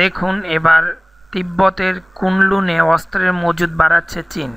দেখুন এবার তিব্বতের কুনলুনে অস্ত্রের মজুদ বাড়াচ্ছে চীন।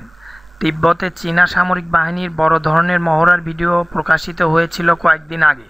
তিব্বতে চীনা সামরিক বাহিনীর বড় ধরনের মহড়ার ভিডিও প্রকাশিত হয়েছিল কয়েকদিন আগে।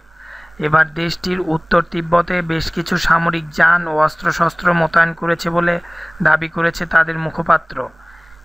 এবার দেশটির উত্তর তিব্বতে বেশ কিছু সামরিক যান ও অস্ত্রশস্ত্র মোতায়েন করেছে বলে দাবি করেছে তাদের মুখপাত্র।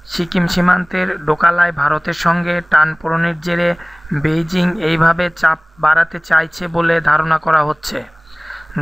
সিকিম সীমান্তের ডোকালায় ভারতের সঙ্গে টানপোড়নের জেরে বেইজিং এইভাবে চাপ বাড়াতে চাইছে বলে ধারণা করা হচ্ছে।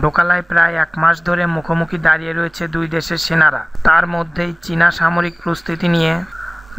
ডোকালায় প্রায় এক মাস ধরে মুখোমুখি দাঁড়িয়ে রয়েছে দুই দেশের সেনারা। তার মধ্যেই চীনা সামরিক প্রস্তুতি নিয়ে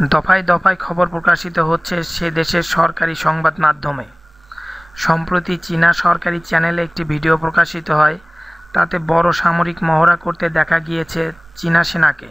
দফায় দফায় খবর প্রকাশিত হচ্ছে সে দেশের সরকারি সংবাদ মাধ্যমে। সম্প্রতি চীনা সরকারি চ্যানেলে একটি ভিডিও প্রকাশিত হয়, তাতে বড় সামরিক মহড়া করতে দেখা গিয়েছে চীনা সেনাকে।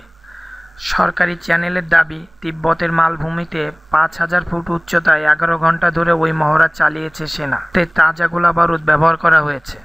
সরকারি চ্যানেলের দাবি, তিব্বতের মালভূমিতে পাঁচ হাজার ফুট উচ্চতায় এগারো ঘণ্টা ধরে ওই মহড়া চালিয়েছে সেনা। তে তাজা গোলা বারুদ ব্যবহার করা হয়েছে।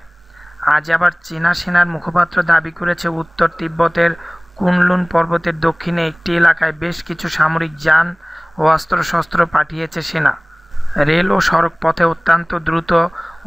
আজ আবার চীনা সেনার মুখপাত্র দাবি করেছে, উত্তর তিব্বতের কুনলুন পর্বতের দক্ষিণে একটি এলাকায় বেশ কিছু সামরিক যান ও অস্ত্রশস্ত্র পাঠিয়েছে সেনা। রেল ও সড়ক পথে অত্যন্ত দ্রুত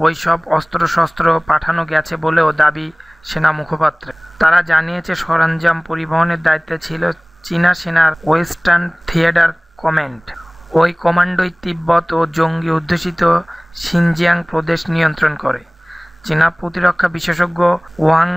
ওই সব অস্ত্রশস্ত্র পাঠানো গেছে বলেও দাবি সেনা মুখপাত্র তারা জানিয়েছে, সরঞ্জাম পরিবহনের দায়িত্বে ছিল চীনা সেনার ওয়েস্টার্ন থিয়েটার কমেন্ট ওই কমান্ডোই তিব্বত ও জঙ্গি অধ্যুষিত সিনজিয়াং প্রদেশ নিয়ন্ত্রণ করে। চীনা প্রতিরক্ষা বিশেষজ্ঞ ওয়াং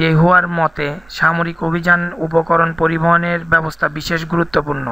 ডেহুয়ার মতে, সামরিক অভিযান, উপকরণ পরিবহনের ব্যবস্থা বিশেষ গুরুত্বপূর্ণ।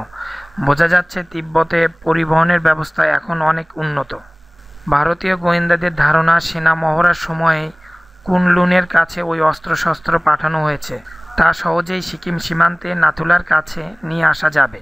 বোঝা যাচ্ছে তিব্বতে পরিবহনের ব্যবস্থা এখন অনেক উন্নত। ভারতীয় গোয়েন্দাদের ধারণা, সেনা মহড়ার সময়ে কুনলুনের কাছে ওই অস্ত্রশস্ত্র পাঠানো হয়েছে। তা সহজেই সিকিম সীমান্তে নাথুলার কাছে নিয়ে আসা যাবে।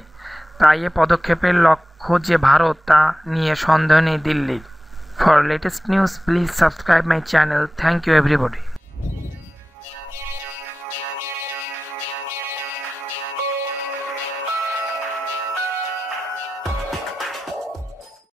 তাই এ পদক্ষেপের লক্ষ্য যে ভারত, তা নিয়ে সন্দেহ নেই দিল্লির। For latest news please subscribe my channel thank you everybody